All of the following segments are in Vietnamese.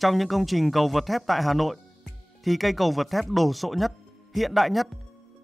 Trong những công trình cầu vượt thép tại Hà Nội thì cây cầu vượt thép đồ sộ nhất, hiện đại nhất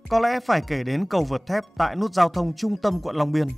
có lẽ phải kể đến cầu vượt thép tại nút giao thông trung tâm quận Long Biên.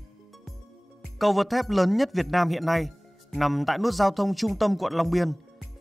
Cầu vượt thép lớn nhất Việt Nam hiện nay nằm tại nút giao thông trung tâm quận Long Biên,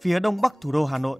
phía đông bắc thủ đô Hà Nội.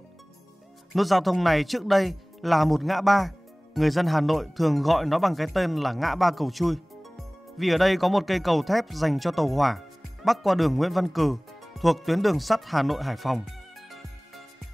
Nút giao thông này trước đây là một ngã ba, người dân Hà Nội thường gọi nó bằng cái tên là ngã ba cầu chui. Vì ở đây có một cây cầu thép dành cho tàu hỏa bắc qua đường Nguyễn Văn cử thuộc tuyến đường sắt Hà Nội Hải Phòng.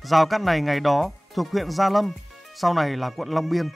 Rào cắt này ngày đó thuộc huyện Gia Lâm, sau này là quận Long Biên.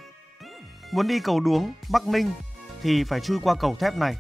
Muốn đi cầu Đuống, Bắc Ninh thì phải chui qua cầu thép này,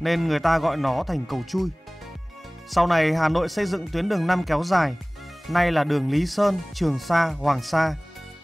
nên người ta gọi nó thành cầu chui. Sau này Hà Nội xây dựng tuyến đường 5 kéo dài, nay là đường Lý Sơn, Trường Sa, Hoàng Sa,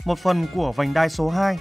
một phần của vành đai số 2,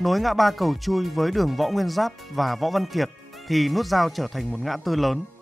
nối ngã ba cầu chui với đường Võ Nguyên Giáp và Võ Văn Kiệt thì nút giao trở thành một ngã tư lớn –